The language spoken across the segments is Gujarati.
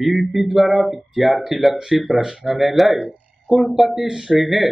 બીવીપી દ્વારા વિદ્યાર્થીલક્ષી પ્રશ્નને લઈ કુલપતિ શ્રીને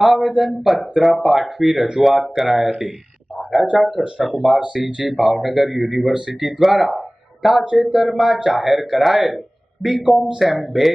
આવેદન આવેદનપત્ર પાઠવી રજૂઆત કરાઈ હતી. મહારાજા કૃષ્ણકુમારસિંહજી ભાવનગર યુનિવર્સિટી દ્વારા તાજેતરમાં જાહેર કરાયેલ બીકોમ સેમ બે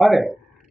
અને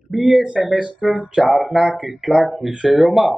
બીએ સેમેસ્ટર ચારના કેટલાક વિષયોમાં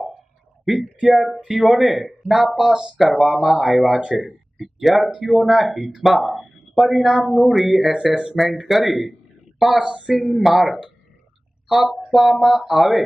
વિદ્યાર્થીઓને નાપાસ કરવામાં આવ્યા છે. વિદ્યાર્થીઓના હિતમાં પરિણામનું રીએસેસમેન્ટ કરી પાસિંગ માર્ક આપવામાં આવે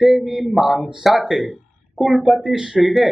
તેવી માંગ સાથે કુલપતિશ્રીને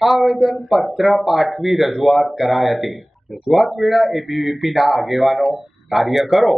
આવેદનપત્ર પાઠવી રજૂઆત કરાઈ હતી. રજૂઆત વેળા એબીવીપીના આગેવાનો કાર્યકરો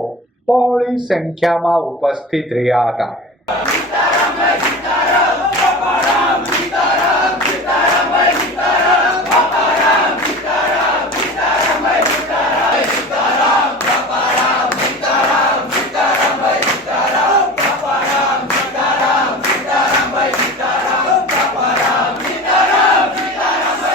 બહોળી સંખ્યામાં ઉપસ્થિત રહ્યા હતા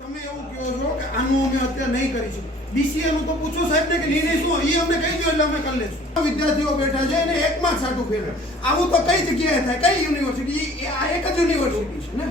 તમે એવું કહો છો કે આનું અમે અત્યારે નહીં કરીશું બીસીએ નું તો પૂછો સાહેબ ને કે નિર્ણય શું? એ અમને કહી દો એટલે અમે કરી લઈશું વિદ્યાર્થીઓ બેઠા છે અને એક માર્ક સાટું ફેરવે. આવું તો કઈ જગ્યાએ થાય? કઈ યુનિવર્સિટી આ એક જ યુનિવર્સિટી છે ને?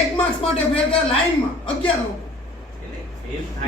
એક માર્ક્સ માટે ફેર કરે લાઈનમાં અગિયાર લોકો.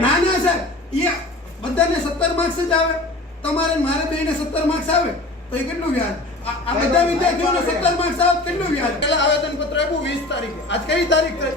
ના ના સર એ બધાને સત્તર માર્ક્સ જ આવે. તમારે મારે બેને સત્તર માર્ક્સ આવે. તો એ કેટલું વ્યાજ? આ આ બધા વિદ્યાર્થીઓને સત્તર માર્ક્સ આવે કેટલું વ્યાજ? પેલા આવેદન પત્ર આપ્યું વીસ તારીખે. આજ કઈ તારીખ થઈ?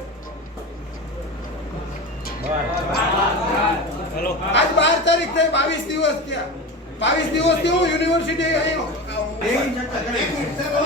આજ બાર તારીખ થઈ બાવીસ દિવસ ત્યાં બાવીસ દિવસથી હું યુનિવર્સિટી આવ્યો.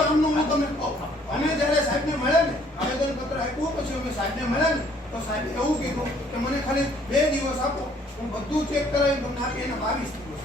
હું તમને કહું. અમે જ્યારે સાહેબને મળ્યા ને આવેદન પત્ર આપ્યું પછી અમે સાહેબને મળ્યા ને તો સાહેબ એવું કીધું કે મને ખાલી બે દિવસ આપો હું બધું ચેક કરાવીને તમને આપી એને બાવીસ દિવસ.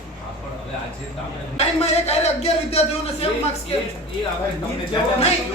ટાઈમમાં એક હારે અગિયાર વિદ્યાર્થીઓને સેમ માર્ક્સ કેમ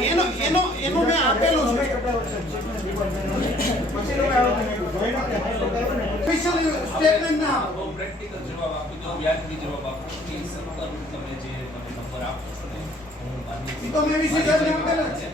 એનો એનો એનું મેં આપેલું છે. સ્ટેટમેન્ટ ના આપો. પ્રેક્ટિકલ જવાબ આપી દો વ્યાજબી જવાબ આપો કે સત્તર તમે જે મને નંબર આપો છો ને હું માન્ય તો મેં VC સાહેબને આપેલા છે.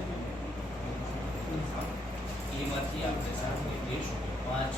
એમાંથી આપણે સામે લેશું પાંચ